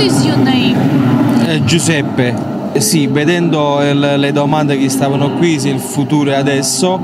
What is your name? Eh, Giuseppe. Eh, Sì, vedendo il- le domande che stavano qui, se il futuro è adesso,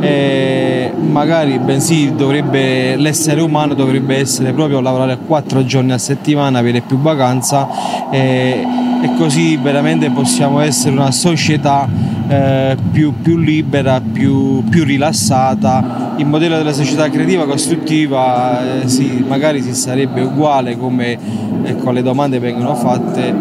eh, magari bensì dovrebbe, l'essere umano dovrebbe essere proprio lavorare quattro giorni a settimana, avere più vacanza eh, e così veramente possiamo essere una società eh, più, più libera, più, più rilassata. Il modello della società creativa costruttiva eh, sì, magari si sarebbe uguale come ecco, le domande vengono fatte,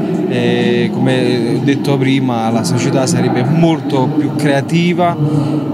eh, come detto prima la società sarebbe molto più creativa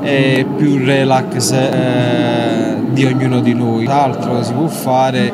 e più relax eh, di ognuno di noi. Altro si può fare,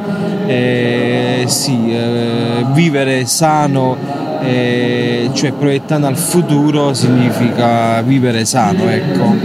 sì, vivere sano eh, cioè proiettando al futuro significa vivere sano, ecco.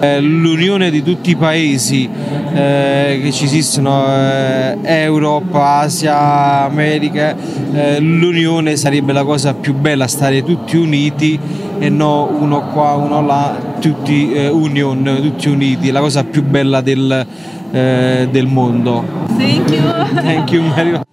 Eh, L'unione di tutti i paesi eh, che ci esistono, eh, Europa, Asia, America, eh, l'unione sarebbe la cosa più bella, stare tutti uniti e non uno qua, uno là, tutti union, tutti uniti, la cosa più bella del, del mondo. Thank you. Thank you much.